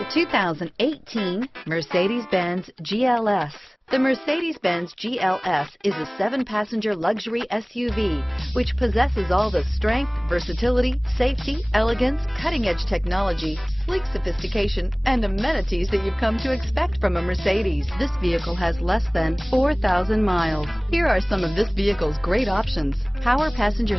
The 2018 Mercedes-Benz GLS. The Mercedes-Benz GLS is a seven-passenger luxury SUV which possesses all the strength, versatility, safety, elegance, cutting-edge technology, sleek sophistication, and amenities that you've come to expect from a Mercedes. This vehicle has less than 4,000 miles. Here are some of this vehicle's great options. Power passenger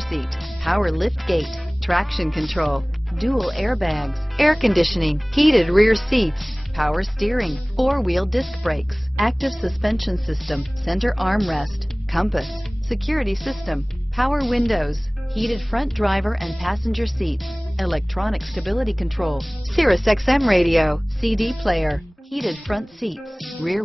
seat, power lift gate, traction control, dual airbags, air conditioning, heated rear seats, power steering, four-wheel disc brakes, active suspension system, center armrest, compass, security system, power windows, heated front driver and passenger seats, electronic stability control, Sirius XM radio, CD player, heated front seats, rear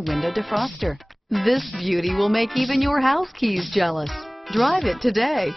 window defroster. This beauty will make even your house keys jealous. Drive it today.